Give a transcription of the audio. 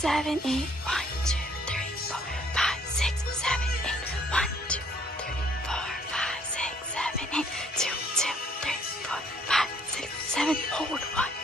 seven, eight. One, two, three, four, five, six, seven, eight. One, two, three, four, five, six, seven, eight. Two, two, three, four, five, six, seven. Hold. One,